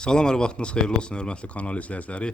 Salam, hər vaxtınız xeyirli olsun, hörmətli kanal izləyiciləri.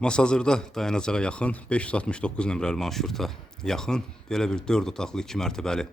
Masazırda dayanacağa yaxın 569 nömrəli marşruta yaxın belə bir 4 otaqlı 2 mərtəbəli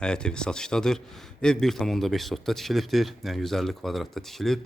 həyət evi satışdadır. Ev 1.5 sotda tikilibdir, yəni 150 kvadratda tikilib.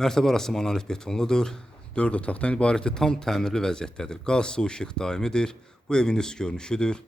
Mərtəbə arası monolit betonludur. 4 otaqdan ibarətdir, tam təmirli vəziyyətdədir. Qaz, su, işıq daimidir. Bu evin üst görünüşüdür.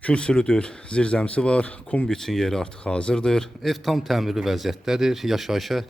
Kürsülüdür, zirzəmsi var, kombi üçün yeri artıq hazırdır. Ev tam təmirli vəziyyətdədir, yaşayışa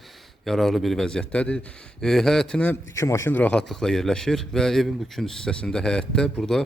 yararlı bir vəziyyətdədir. E, həyətinə iki maşın rahatlıqla yerləşir və evin bu küncü hissəsində həyətdə burada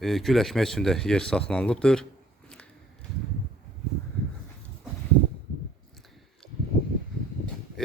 e, gül əkmək üçün də yer saxlanılıbdır.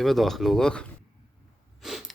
Evə daxil olaq.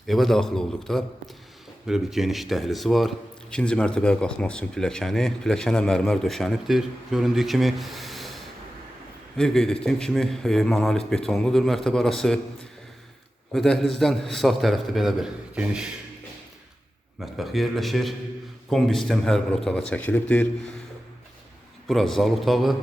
Evə daxil olduqda belə bir geniş dəhlizi var. İkinci mərtəbəyə qalxmaq üçün pilləkəni, pilləkənə mərmər döşənibdir. Göründüyü kimi ev qeyd etdiyim kimi e, monolit betonludur mərtəbə arası və dəhlizdən sağ tərəfdə belə bir geniş mətbəx yerləşir. Kombi sistem hər bir otağa çəkilibdir. Bura zal otağı.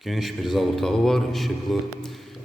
Geniş bir zal otağı var, işıqlı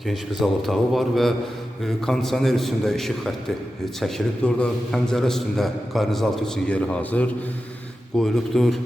geniş bir zal otağı var və e, kondisioner üstündə işıq xətti e, çəkilibdir orada. Pəncərə üstündə karniz altı üçün yeri hazır qoyulubdur.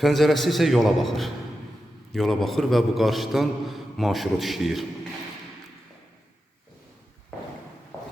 Pəncərəsi isə yola baxır. Yola baxır və bu qarşıdan marşrut işləyir.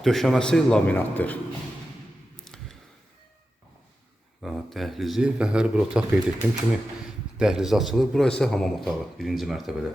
Döşəməsi laminatdır. Dəhlizi və hər bir otaq qeyd etdiyim kimi dəhlizi açılır. Bura isə hamam otağı birinci mərtəbədə.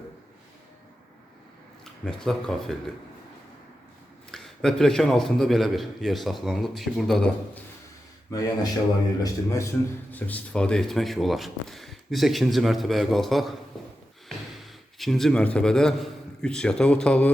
Mətlaq kafeldir. Və pilləkən altında belə bir yer saxlanılıbdır ki, burada da müəyyən əşyalar yerləşdirmək üçün istifadə etmək olar. Biz ikinci mərtəbəyə qalxaq. İkinci mərtəbədə 3 yataq otağı,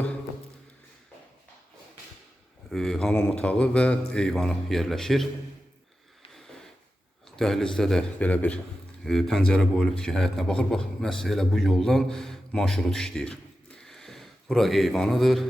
e, hamam otağı və eyvanı yerləşir. Dəhlizdə də belə bir e, pəncərə qoyulubdur ki, həyətinə baxır. Bax, məhz elə bu yoldan marşrut işləyir. Bura eyvanıdır.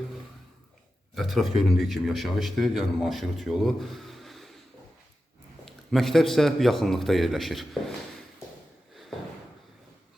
Ətraf göründüyü kimi yaşayışdır, yəni marşrut yolu. Məktəb isə yaxınlıqda yerləşir.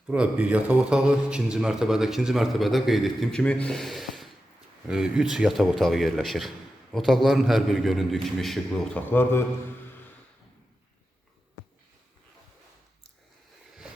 Bura bir yataq otağı, ikinci mərtəbədə, ikinci mərtəbədə qeyd etdiyim kimi 3 yataq otağı yerləşir. Otaqların hər biri göründüyü kimi işıqlı otaqlardır.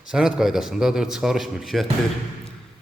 Sənəd qaydasındadır, çıxarış mülkiyyətdir.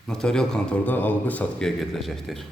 Notarial kontorda alqı-satqıya gediləcəkdir.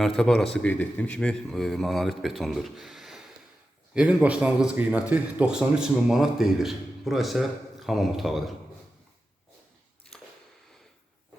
Mərtəbə arası qeyd etdiyim kimi e, monolit betondur. Evin başlanğıc qiyməti 93 min manat deyilir. Bura isə hamam otağıdır.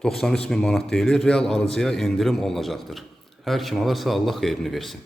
93 min manat deyilir. Real alıcıya endirim olunacaqdır. Hər kim alarsa Allah xeyrini versin.